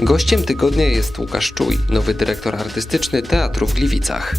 Gościem tygodnia jest Łukasz Czuj, nowy dyrektor artystyczny Teatru w Gliwicach.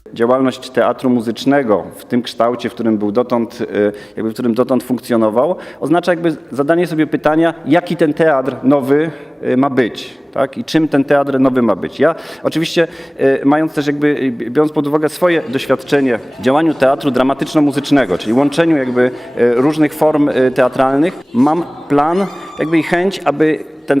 działalność teatru muzycznego w tym kształcie, w którym był dotąd, y, jakby w którym dotąd funkcjonował, oznacza jakby zadanie sobie pytania, jaki ten teatr nowy ma być. Tak? I czym ten teatr nowy ma być? Ja oczywiście, y, mając też jakby, y, biorąc pod uwagę swoje doświadczenie w działaniu teatru dramatyczno-muzycznego, czyli łączeniu jakby y, różnych form y, teatralnych, mam plan jakby i chęć, aby ten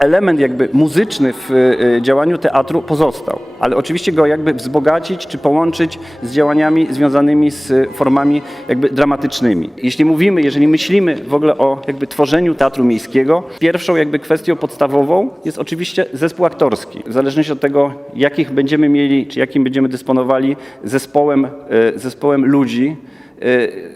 element jakby muzyczny w y, działaniu teatru pozostał, ale oczywiście go jakby wzbogacić czy połączyć z działaniami związanymi z y, formami jakby dramatycznymi. Jeśli mówimy, jeżeli myślimy w ogóle o jakby tworzeniu teatru miejskiego, pierwszą jakby kwestią podstawową jest oczywiście zespół aktorski. W zależności od tego, jakich będziemy mieli, czy jakim będziemy dysponowali zespołem, y, zespołem ludzi, y,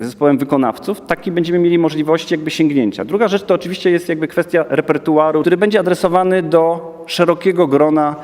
zespołem wykonawców, taki będziemy mieli możliwości jakby sięgnięcia. Druga rzecz to oczywiście jest jakby kwestia repertuaru, który będzie adresowany do szerokiego grona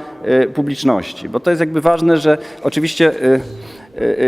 y, publiczności, bo to jest jakby ważne, że oczywiście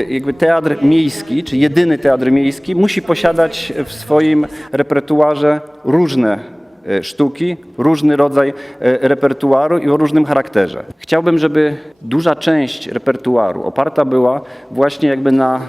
jakby teatr miejski, czy jedyny teatr miejski musi posiadać w swoim repertuarze różne sztuki, różny rodzaj y, repertuaru i o różnym charakterze. Chciałbym, żeby duża część repertuaru oparta była właśnie jakby na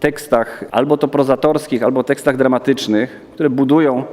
tekstach albo to prozatorskich, albo tekstach dramatycznych, które budują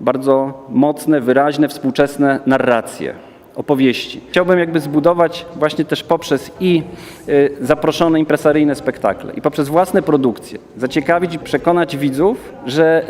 bardzo mocne, wyraźne, współczesne narracje, opowieści. Chciałbym jakby zbudować właśnie też poprzez i y, zaproszone impresaryjne spektakle, i poprzez własne produkcje, zaciekawić i przekonać widzów, że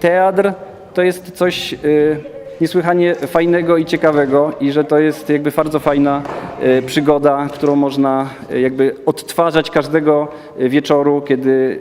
teatr to jest coś y, niesłychanie fajnego i ciekawego i że to jest jakby bardzo fajna e, przygoda, którą można e, jakby odtwarzać każdego wieczoru, kiedy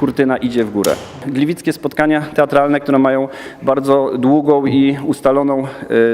kurtyna idzie w górę. Gliwickie spotkania teatralne, które mają bardzo długą i ustaloną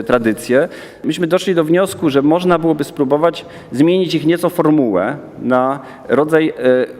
tradycję. Myśmy doszli do wniosku, że można byłoby spróbować zmienić ich nieco formułę na rodzaj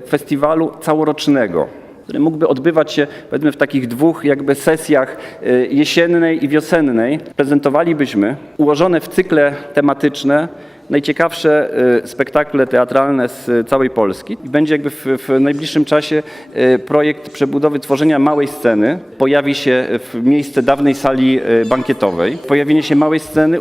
festiwalu całorocznego który mógłby odbywać się powiedzmy w takich dwóch jakby sesjach y, jesiennej i wiosennej. Prezentowalibyśmy ułożone w cykle tematyczne najciekawsze y, spektakle teatralne z całej Polski. Będzie jakby w, w najbliższym czasie y, projekt przebudowy tworzenia małej sceny. Pojawi się w miejsce dawnej sali bankietowej. Pojawienie się małej sceny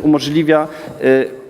umożliwia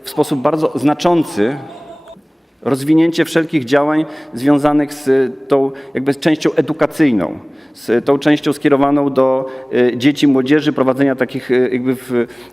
w sposób bardzo znaczący rozwinięcie wszelkich działań związanych z tą jakby częścią edukacyjną, z tą częścią skierowaną do e, dzieci, młodzieży, prowadzenia takich e, jakby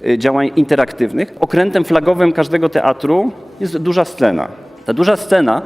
e, działań interaktywnych. Okrętem flagowym każdego teatru jest duża scena. Ta duża scena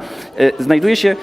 znajduje się,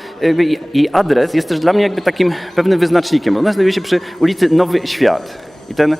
jej- adres jest też dla mnie jakby takim pewnym wyznacznikiem. Ona znajduje się przy ulicy Nowy Świat. I ten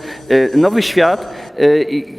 nowy świat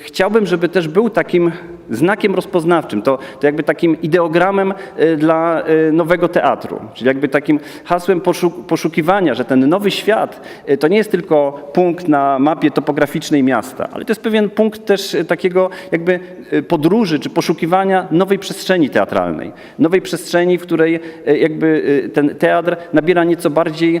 chciałbym, żeby też był takim znakiem rozpoznawczym, to, to jakby takim ideogramem e, dla e, nowego teatru, czyli jakby takim hasłem poszu- poszukiwania, że ten nowy świat to nie jest tylko punkt na mapie topograficznej miasta, ale to jest pewien punkt też takiego jakby podróży czy poszukiwania nowej przestrzeni teatralnej, nowej przestrzeni, w której jakby ten teatr nabiera nieco bardziej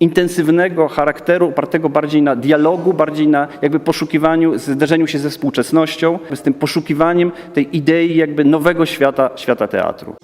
intensywnego charakteru, opartego bardziej na dialogu, bardziej na jakby poszukiwaniu, zderzeniu się ze współczesnością, z tym poszukiwaniem tej idei jakby nowego świata, świata teatru.